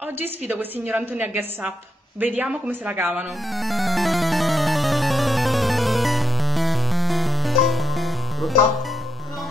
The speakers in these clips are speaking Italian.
Oggi sfido questi ignorantoni a Guess Up. Vediamo come se la cavano.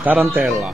Tarantella.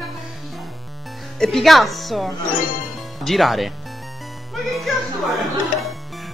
E Picasso. Girare.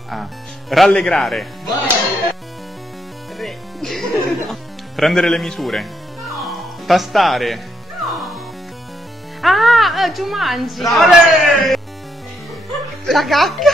Ah. Rallegrare. Prendere le misure. Tastare. Ah, eh, Jumanji! La cacca.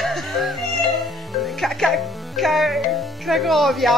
Ca- ca- ca- Cracovia.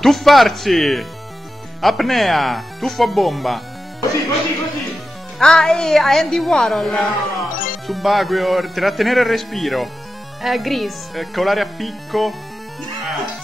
Tuffarsi. Apnea. Tuffo a bomba. Ah, e Andy Warhol. Subacqueo. Trattenere il respiro. Eh, Grease. eh, colare a picco.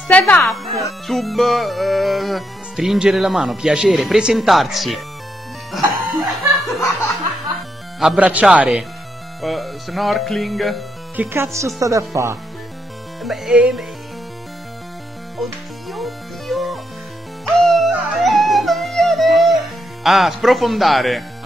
Step Up! Sub. eh, Stringere la mano. Piacere. Presentarsi. Abbracciare. Eh, snorkeling. Che cazzo state a fa? Beh, eh, beh. Oddio, oddio. Ah, non mi viene. Ah, sprofondare.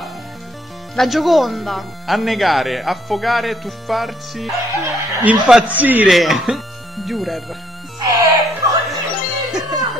La Gioconda. Annegare. Affogare. Tuffarsi. Impazzire. Giurer.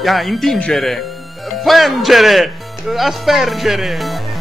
Ah, intingere. Piangere. Aspergere.